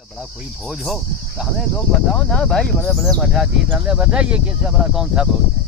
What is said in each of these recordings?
बड़ा कोई भोज हो तो हमें लोग बताओ ना भाई बड़े बड़े मठाधीश हमें बताइए कि इससे बड़ा कौन सा भोज है।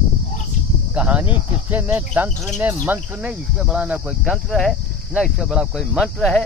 कहानी किस्से में तंत्र में मंत्र में इससे बड़ा ना कोई तंत्र है न इससे बड़ा कोई मंत्र है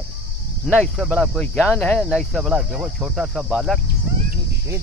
न इससे बड़ा कोई ज्ञान है न इससे बड़ा देखो छोटा सा बालक। है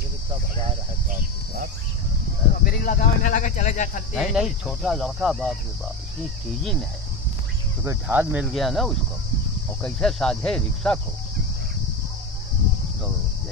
लगाओ नहीं नहीं छोटा लड़का बाप रे बाप इतनी तेज़ी में है। तो कोई ढाल मिल गया ना उसको और कैसे साधे रिक्शा को।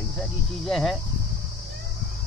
यही सारी चीज़ें हैं।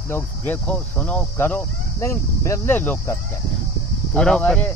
लोग देखो सुनो करो लेकिन बिरले लोग करते हैं। पूरा हमारे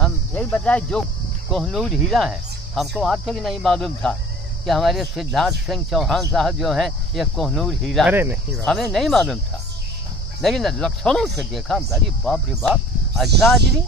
हम यही बताए जो कोहनूर हीरा है हमको आज तक नहीं मालूम था कि हमारे सिद्धार्थ सिंह चौहान साहब जो हैं ये कोहनूर हीरा अरे नहीं हमें नहीं मालूम था। लेकिन लक्षणों से देखा गरीब बाप रे बाप ऐसा आदमी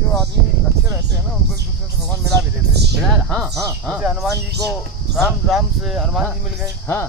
जो आदमी अच्छे रहते हैं ना उनको भगवान मिला भी देते हैं। हाँ हाँ हाँ। जैसे हनुमान जी को राम राम से हनुमान जी मिल गए। हाँ।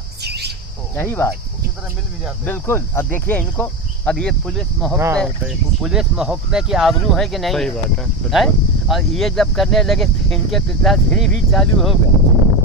तो यही बात। उसी तरह मिल भी जाते बिल्कुल। अब देखिए इनको अब ये पुलिस हाँ, महकमे बताइए। पुलिस महकमे की आबरू है कि नहीं? सही बात है है? और ये जब करने लगे तो इनके पिताश्री भी चालू हो गए।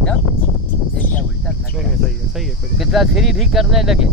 जब ये क्या उल्टा था नहीं नहीं सही है सही है कोई पिताश्री भी करने लगे।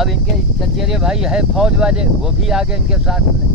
अब इनके चचेरे भाई है फौज वाले वो भी आ गए इनके साथ में।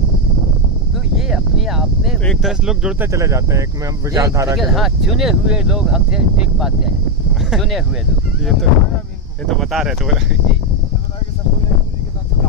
तो ये अपने आप में तो एक तरह से लोग जुड़ते चले जाते हैं एक में विचारधारा के हाँ चुने हुए लोग हमसे टिक पाते हैं। चुने हुए लोग। ये तो ये तो बता रहे थे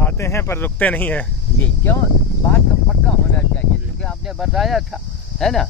आते हैं पर रुकते नहीं है। जी क्यों? बात का पक्का होना चाहिए क्योंकि आपने बताया था है ना?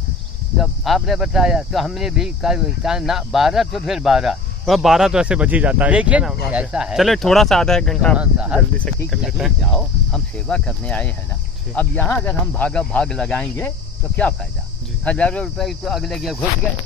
जब आपने बताया तो हमने भी कहा ना बारह तो फिर बारह। वह बारह तो ऐसे बच ही जाता है लेकिन ना, ऐसा है- चले थोड़ा सा आधा एक घंटा जल्दी से कर लेते हैं। जाओ हम सेवा करने आए हैं ना। अब यहाँ अगर हम भागा भाग लगाएँगे तो क्या फ़ायदा? हज़ारों रुपए तो अगले के घुस गए।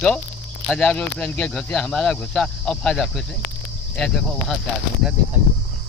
तो हज़ारों रुपए इनके घुसे हमारा घुसा और फ़ायदा खुश है। ये देखो वहाँ से आदमी दिखाइए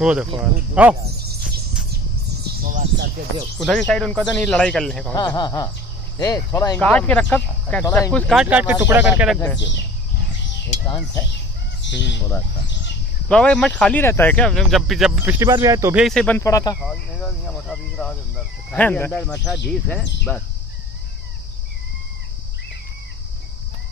वो देखो उधर ही साइड उनका तो नहीं लड़ाई कर ले हाँ हाँ हाँ। ए थोड़ा काट के रखा सब कुछ काट काट के टुकड़ा करके रख दे। दो। एकांत है। थोड़ा सा। बाबा ये मठ खाली रहता है क्या? जब जब पिछली बार भी आए तो भी ऐसे ही बंद पड़ा था। अंदर है अंदर? अंदर मठाधीश है बस।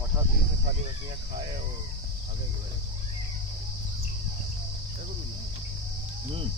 मठाधीश से खाली रसियाँ खाए और आगे गए क्या गुरु हम्म।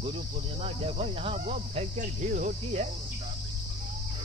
गुरु पूर्णिमा देखो यहाँ वो भयंकर भीड़ होती है।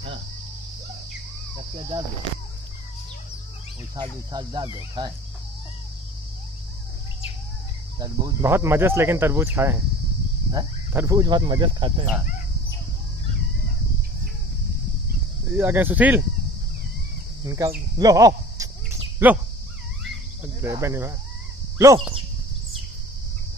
हाँ। सबसे डाल दो उछाल उछाल डाल दो खाए तरबूज। बहुत मजस लेकिन तरबूज खाए हैं। हैं? तरबूज बहुत मजस खाते हैं। हाँ। ये आ गए सुशील। इनका लो आओ। लो। दे बनी लो।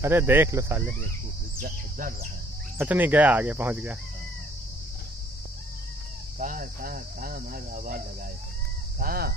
अरे देख लो साले। अच्छा नहीं गया आगे पहुँच गया। कहाँ कहाँ कहाँ हमारा आवाज़ लगाए कहाँ?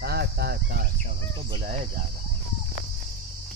कहाँ कहाँ कहाँ? सब हमको बुलाया जा रहा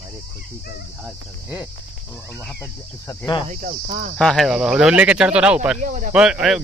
हमारे खुशी का इजहार कर रहे वहाँ पर सफ़ेद हाँ। है। क्या हाँ हाँ है बाबा लेके चढ़ तो रहा ऊपर।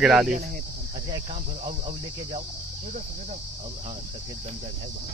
गिरा दी। अच्छा एक काम करो अब अब लेके जाओ। अब हाँ सफ़ेद बंदर है वहाँ।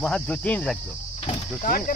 वहाँ दो तीन रख दो। तीन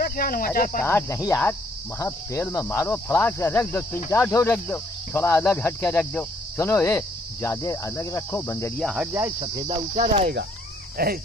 अरे काट नहीं यार वहाँ पेड़ में मारो फड़ाक से रख दो तीन चार ठो रख दो थोड़ा अलग हट के रख दो। सुनो ये ज़्यादा अलग रखो बंदरिया हट जाए सफेदा ऊँचा रहेगा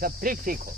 सब ठीक सीखो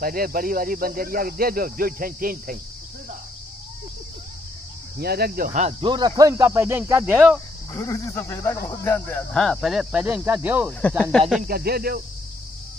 पहले बड़ी वाली बंदरिया दे दो दो ठन तीन ठन यहाँ रख दो। हाँ दूर रखो इनका पहले इनका दो गुरु जी सफेदा का बहुत ध्यान दिया हाँ पहले पहले इनका दो चांदाजी इनका दे दो।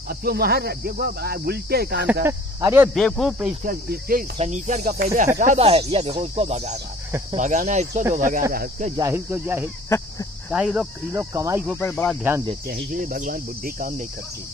अब तुम वहाँ रख- देखो उल्टे काम कर अरे बेवकूफ़ इससे फर्नीचर का पहले हटा रहा है। ये देखो उसको भगा रहा है। भगाना है इसको तो भगा रहा है। उसके जाहिल तो जाहिल। क्या ये लोग लोग कमाई के ऊपर बड़ा ध्यान देते हैं इसलिए भगवान बुद्धि काम नहीं करती।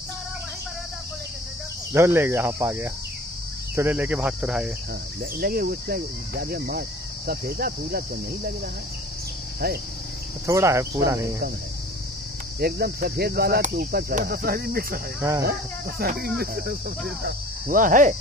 धर ले गया हाँ पा गया। चले लेके भाग तो रहा। है हाँ लगे उससे ज़्यादा मार सफेदा पूरा तो नहीं लग रहा है। है? थोड़ा है पूरा नहीं है। है। एकदम सफ़ेद वाला तो ऊपर है। दशहरी मिक्स है। हाँ। दशहरी मिक्स है सफेदा। वहाँ है?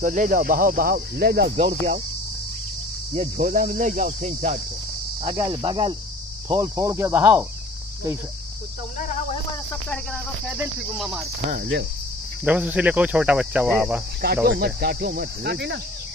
तो ले जाओ बहाओ बहाओ ले जाओ दौड़ के आओ। ये झोला में ले जाओ तीन चार को अगल बगल फोड़ फोड़ के बहाओ। तो इस- तो नहीं रहा वही सब कह के रहा कह देन फिर मार। हाँ ले देखो सुशील को छोटा बच्चा वो ए, आवा काटो मत काटो मत।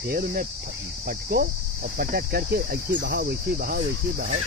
पेड़ में पटको और पटक करके ऐसी बहाओ वैसी बहाओ वैसी बहाओ।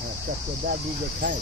हाँ, सबको डाल दीजिए खाए।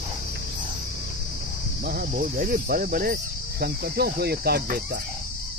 महाभोग है ये बड़े बड़े संकटों को ये काट देता। है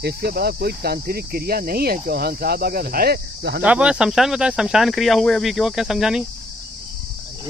इससे बड़ा कोई तांत्रिक क्रिया नहीं है चौहान साहब अगर है तो हमें आप शमशान बताए शमशान क्रिया हुए अभी क्यों क्या समझा नहीं?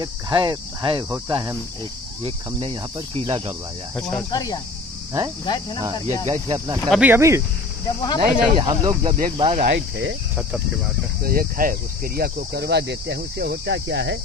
एक है है होता है हम एक, एक हमने यहाँ पर कीला करवाया अच्छा अच्छा। हैं? हाँ ये गए थे अपना अभी अभी। नहीं नहीं हम लोग जब एक बार आए थे अच्छा तब की बात है। तो एक है उस क्रिया को करवा देते हैं। उससे होता क्या है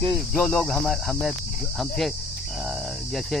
कि जो लोग हम हमें हमसे जैसे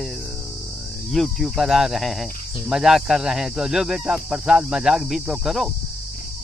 यूट्यूब पर आ रहे हैं मज़ाक कर रहे हैं तो लो बेटा प्रसाद मज़ाक भी तो करो।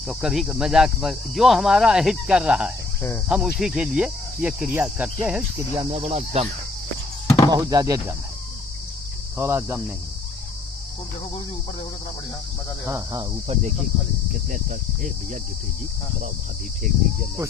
तो कभी मज़ाक जो हमारा अहित कर रहा है हाँ। हम उसी के लिए ये क्रिया करते हैं। इस क्रिया में बड़ा दम है बहुत ज़्यादा दम है। थोड़ा दम नहीं। खूब देखो गुरु जी ऊपर देखो कितना बढ़िया मज़ा ले हाँ हाँ। ऊपर देखिए कितने तक ए भैया गिफ्ट जी थोड़ा वहाँ भी फेंक दीजिए हाँ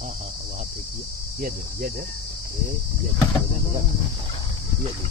हाँ हाँ, वहाँ फेंकिए। ये दे ये दे।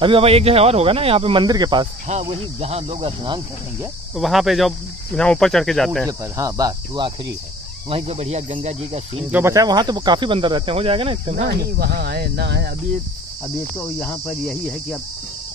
अभी बाबा एक जगह और होगा ना यहाँ पे मंदिर के पास? हाँ वही जहाँ लोग स्नान करेंगे। वहाँ पे जो यहाँ ऊपर चढ़ के जाते हैं। पर हाँ बस वो आखिरी है। वहीं से बढ़िया गंगा जी का सीन जो बचा है वहाँ तो काफ़ी बंदर रहते हैं हो जाएगा ना इतने? नहीं वहाँ आए ना आए अभी अभी तो यहाँ पर यही है कि अब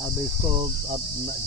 अब इसको अब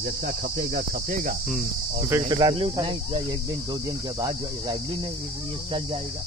जैसा खपेगा खपेगा। हम्म, और फिर फिर उठा नहीं एक दिन दो दिन के बाद राइबली में ये ये चल जाएगा।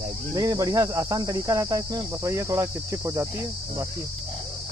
राइबली ये बढ़िया आसान तरीका रहता है इसमें। बस वही है थोड़ा चिपचिप हो जाती है बाकी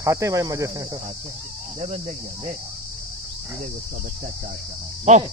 खाते हैं भाई मज़े से। हैं आते हैं। ले बंदे गया ले ये देख उसका बच्चा चाट रहा है।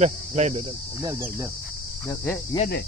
ले, ले ले ले ले ले। ले ये दे।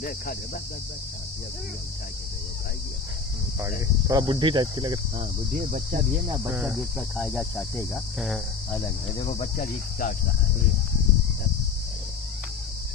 ले खा दे बस बस बस खा ये ये उठा के दे वो खाएगी हम्म, आगे। थोड़ा बुद्धि टाइप की लगे हाँ। बुद्धि बच्चा भी है ना बच्चा हाँ। देख खाएगा चाटेगा। हाँ, अलग है। देखो बच्चा भी चाट रहा है।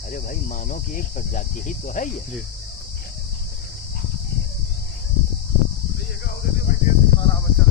अरे भाई मानव की एक प्रजाति ही तो है ये।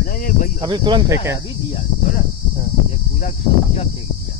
नहीं नहीं भाई अभी तुरंत फेंके। अभी दिया तुरंत। हाँ। ये पूरा सब्जा फेंक दिया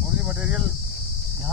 गुरु जी मटेरियल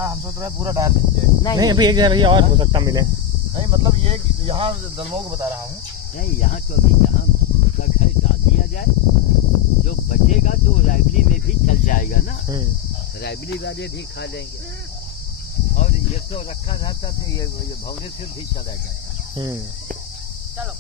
यहाँ हम सोच रहे हैं पूरा डाल दीजिए नहीं अभी एक जगह भैया और हो सकता मिले। नहीं मतलब ये यहाँ दलमो को बता रहा हूँ। नहीं यहाँ तो अभी जहाँ उसका घर डाल दिया जाए जो बचेगा तो राइबली में भी चल जाएगा ना। हम्म, राइबली वाले भी खा लेंगे। और ये तो रखा रहता तो ये ये भुवनेश्वर भी चला जाता। हम्म। चलो।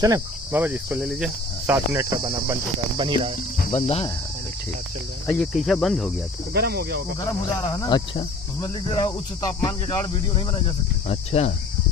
चले बाबा जी इसको ले लीजिए। सात मिनट का बना बन चुका है बन ही रहा है। बंद रहा है? है। और ये कैसे बंद हो गया था? तो गर्म हो गया वो होगा गर्म हो जा रहा है ना। अच्छा। उसमें लिख दे रहा उच्च तापमान के कारण वीडियो नहीं बनाई जा सकती। अच्छा।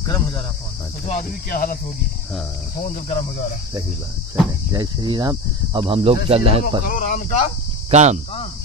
गर्म हो जा रहा है फ़ोन। अच्छा। सोचो आदमी क्या हालत होगी। हाँ। फ़ोन जब गर्म हो जा रहा है। सही बात चले। जय श्री राम। अब हम लोग चल रहे हैं पर राम का काम। काम।